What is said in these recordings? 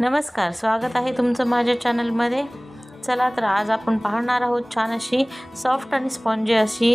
नमस्कार स्वागत आहे तुमचं माझ्या चॅनलमध्ये. चला तर आज आपण पाहणार आहोत छान अशी सॉफ्ट आणि स्पॉन्जी अशी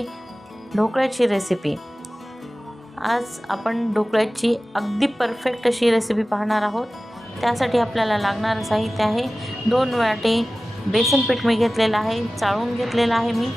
ढोकळ्याची रेसिपी आज आपण ढोकळ्याची अगदी परफेक्ट अशी रेसिपी पाहणार आहोत. त्यासाठी आपल्याला लागणारं साहित्य आहे. दोन वाटे बेसन पीठ मी घेतलेलं आहे चाळून घेतलेलं आहे मी.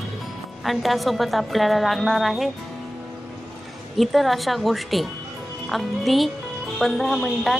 आणि त्यासोबत आपल्याला लागणार आहे इतर अशा गोष्टी. अगदी पंधरा मिनटात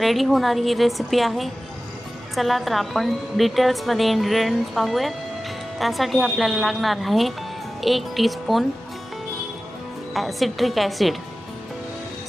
रेडी होणारी ही रेसिपी आहे. चला तर आपण डिटेल्समध्ये इन्ग्रेडियंट्स पाहूया. त्यासाठी आपल्याला लागणार आहे एक टीस्पून सिट्रिक ॲसिड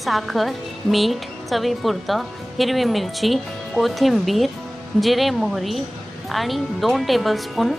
साखर मीठ चवीपुरतं हिरवी मिरची कोथिंबीर जिरे मोहरी आणि दोन टेबलस्पून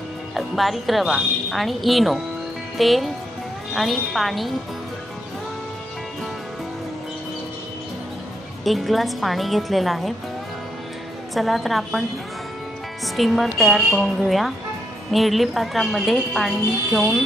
बारीक रवा आणि इनो तेल आणि पाणी एक ग्लास पाणी घेतलेलं आहे. चला तर आपण स्टीमर तयार करून घेऊया. मी इडली पात्रामध्ये पाणी ठेवून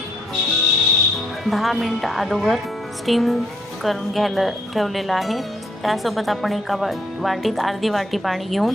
दहा मिनटं अगोदर स्टीम करून घ्यायला ठेवलेलं आहे. त्यासोबत आपण एका वा वाटीत अर्धी वाटी पाणी घेऊन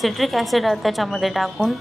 सिट्रिक ॲसिड त्याच्यामध्ये टाकून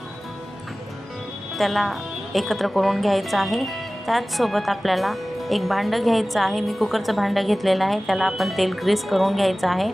त्याला एकत्र करून घ्यायचं आहे. त्याचसोबत आपल्याला एक भांडं घ्यायचं आहे. मी कुकरचं भांडं घेतलेलं आहे. त्याला आपण तेल ग्रीस करून घ्यायचं आहे.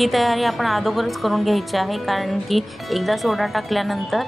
ही तयारी आपण अगोदरच करून घ्यायची आहे कारण की एकदा सोडा टाकल्यानंतर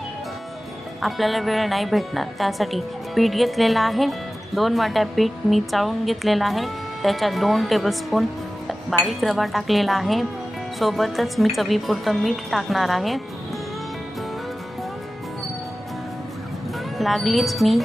आपल्याला वेळ नाही भेटणार. त्यासाठी पीठ घेतलेलं आहे. दोन वाट्या पीठ मी चाळून घेतलेलं आहे. त्याच्यात दोन टेबलस्पून बारीक रवा टाकलेला आहे. सोबतच मी चवीपुरतं मीठ टाकणार आहे. लागलीच मी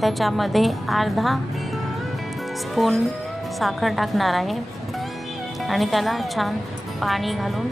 त्याच्यामध्ये अर्धा स्पून साखर टाकणार आहे. आणि त्याला छान पाणी घालून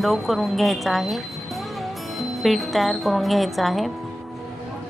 डो करून घ्यायचा आहे. पीठ तयार करून घ्यायचं आहे.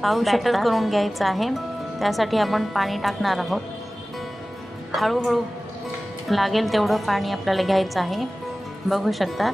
पाऊ बॅटर करून घ्यायचं आहे. त्यासाठी आपण पाणी टाकणार आहोत. हळूहळू लागेल तेवढं पाणी आपल्याला घ्यायचं आहे. बघू शकता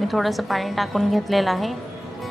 मी थोडंसं पाणी टाकून घेतलेलं आहे.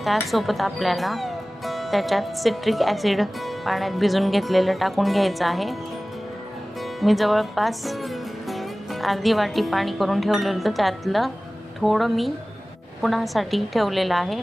त्याचसोबत आपल्याला त्याच्यात सिट्रिक ॲसिड पाण्यात भिजून घेतलेलं टाकून घ्यायचं आहे. मी जवळपास अर्धी वाटी पाणी करून ठेवलेलं होतं. त्यातलं थोडं मी पुन्हासाठी ठेवलेलं आहे.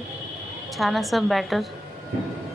छान असं बॅटर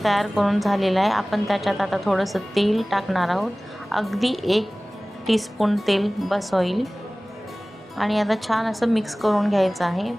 तयार करून झालेलं आहे. आपण त्याच्यात आता थोडंसं तेल टाकणार आहोत. अगदी एक टीस्पून तेल बस होईल आणि आता छान असं मिक्स करून घ्यायचं आहे.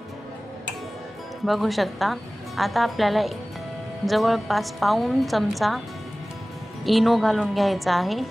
बघू शकता. आता आपल्याला जवळपास पाऊण चमचा इनो घालून घ्यायचा आहे.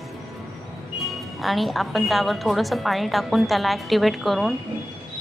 आणि आपण त्यावर थोडंसं पाणी टाकून त्याला ॲक्टिवेट करून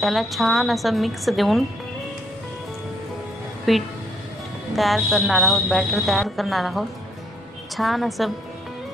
त्याला छान असं मिक्स देऊन पीठ तयार करणार आहोत बॅटर तयार करणार आहोत. छान असं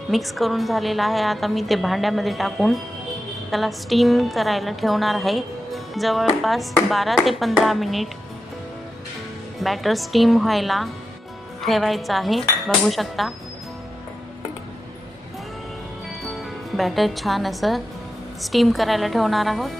मिक्स करून झालेलं आहे. आता मी ते भांड्यामध्ये टाकून त्याला स्टीम करायला ठेवणार आहे. जवळपास बारा ते पंधरा मिनिट बॅटर स्टीम व्हायला ठेवायचं आहे. बघू शकता. बॅटर छान असं स्टीम करायला ठेवणार आहोत.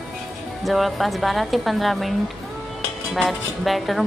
जवळपास बारा ते पंधरा मिनिट बॅट बॅटर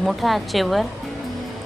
मोठ्या आचेवर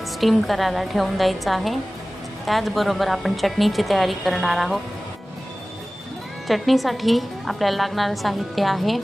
स्टीम करायला ठेवून द्यायचं आहे. त्याचबरोबर आपण चटणीची तयारी करणार आहोत. चटणीसाठी आपल्याला लागणारं साहित्य आहे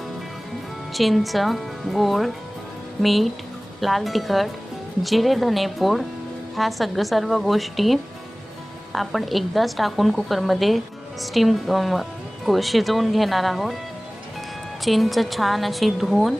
चिंच गूळ मीठ लाल तिखट जिरे धनेपूड ह्या सगळं सर्व गोष्टी आपण एकदाच टाकून कुकरमध्ये स्टीम शिजवून घेणार आहोत. चिंच छान अशी धुवून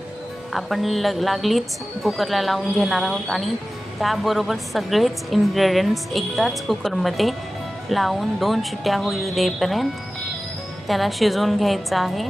आपण ल लागलीच कुकरला लावून घेणार आहोत आणि त्याबरोबर सगळेच इन्ग्रेडियंट्स एकदाच कुकरमध्ये लावून दोन शिट्ट्या होऊ देईपर्यंत त्याला शिजवून घ्यायचं आहे.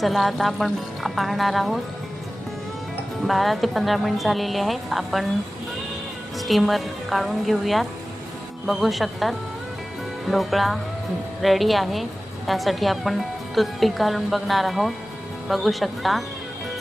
चला आता आपण पाहणार आहोत बारा ते पंधरा मिनिट झालेले आहे आपण स्टीमर काढून घेऊयात. बघू शकतात. ढोकळा रेडी आहे. त्यासाठी आपण टूथपिक घालून बघणार आहोत. बघू शकता.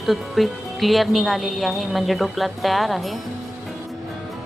टूथपिक क्लिअर निघालेली आहे. म्हणजे ढोकळा तयार आहे.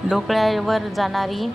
ढोकळ्यावर जाणारी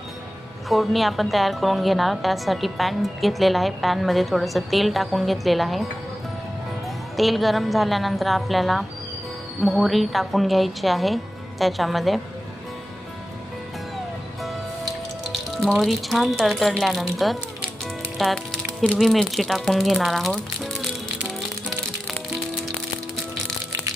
फोडणी आपण तयार करून घेणार त्यासाठी पॅन घेतलेला आहे. पॅनमध्ये थोडंसं तेल टाकून घेतलेलं आहे. तेल गरम झाल्यानंतर आपल्याला मोहरी टाकून घ्यायची आहे त्याच्यामध्ये. मोहरी छान तडतडल्यानंतर त्यात हिरवी मिरची टाकून घेणार आहोत.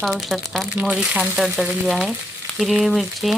पाहू शकता मोहरी छान तडतडली आहे. हिरवी मिरची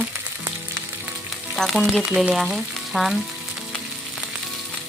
टाकून घेतलेली आहे. छान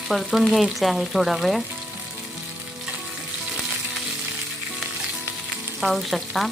परतून घ्यायचे आहे थोडा वेळ. पाहू शकता.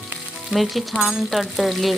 मिरची छान तडतडली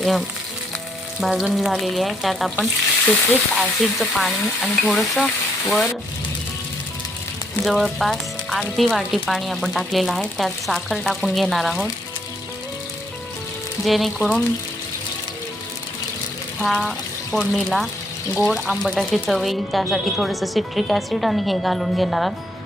भाजून झालेली आहे. त्यात आपण सिट्रिक ॲसिडचं पाणी आणि थोडंसं वर जवळपास अर्धी वाटी पाणी आपण टाकलेलं आहे. त्यात साखर टाकून घेणार आहोत. जेणेकरून ह्या फोडणीला गोड आंबट अशी चव येईल. त्यासाठी थोडंसं सिट्रिक ॲसिड आणि हे घालून घेणार आहोत.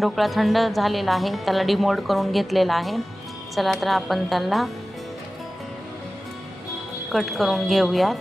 ढोकळा थंड झालेला आहे त्याला डिमोल्ड करून घेतलेला आहे. चला तर आपण त्याला कट करून घेऊयात.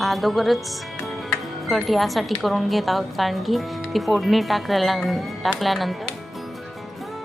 अगोदरच कट यासाठी करून घेत आहोत कारण की ती फोडणी टाकल्या टाकल्यानंतर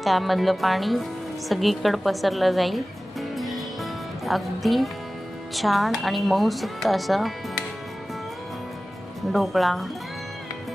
त्यामधलं पाणी सगळीकडं पसरलं जाईल. अगदी छान आणि मऊसुक्त असा ढोकळा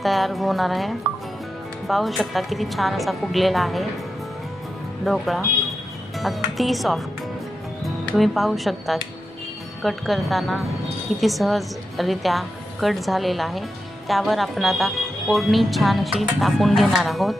तयार होणार आहे. पाहू शकता किती छान असा फुगलेला आहे. ढोकळा. अगदी सॉफ्ट तुम्ही पाहू शकता कट करताना किती सहजरित्या कट झालेला आहे. त्यावर आपण आता फोडणी छान अशी टाकून घेणार आहोत.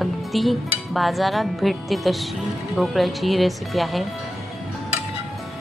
अगदी बाजारात भेटते तशी ढोकळ्याची ही रेसिपी आहे.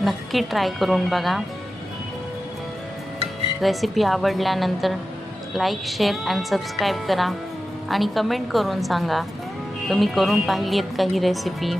नक्की ट्राय करून बघा. रेसिपी आवडल्यानंतर लाईक शेअर अँड सबस्क्राईब करा. आणि कमेंट करून सांगा तुम्ही करून पाहिली आहेत का ही रेसिपी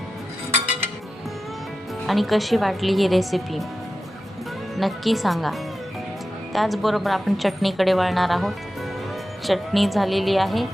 आणि कशी वाटली ही रेसिपी नक्की सांगा. त्याचबरोबर आपण चटणीकडे वळणार आहोत. चटणी झालेली आहे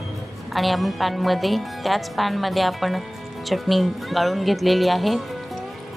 आणि आपण पॅनमध्ये त्याच पॅनमध्ये आपण चटणी गाळून घेतलेली आहे.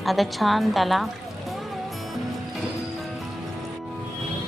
आता छान त्याला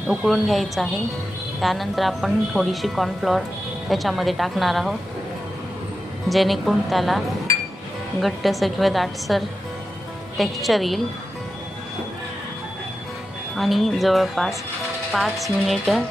उकळून घ्यायचं आहे. त्यानंतर आपण थोडीशी कॉर्नफ्लॉर त्याच्यामध्ये टाकणार आहोत. जेणेकरून त्याला घट्टसर किंवा दाटसर टेक्स्चर येईल. आणि जवळपास पाच मिनिटं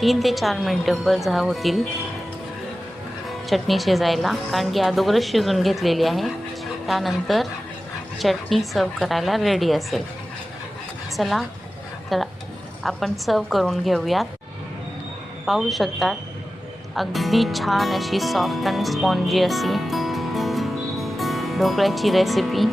तीन ते चार मिनटं बस होतील चटणी शिजायला. कारण की अगोदरच शिजून घेतलेली आहे. त्यानंतर चटणी सर्व करायला रेडी असेल. चला तर आपण सर्व करून घेऊयात. पाहू शकतात. अगदी छान अशी सॉफ्ट आणि स्पॉन्जी अशी ढोकळ्याची रेसिपी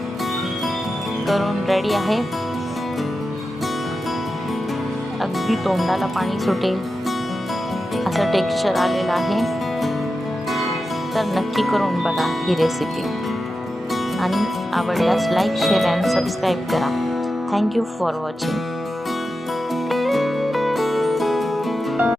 करून रेडी आहे. अगदी तोंडाला पाणी सुटेल. असं टेक्स्चर आलेलं आहे. तर नक्की करून बघा ही रेसिपी आणि आवडल्यास लाईक शेअर अँड सबस्क्राईब करा. Thank you for watching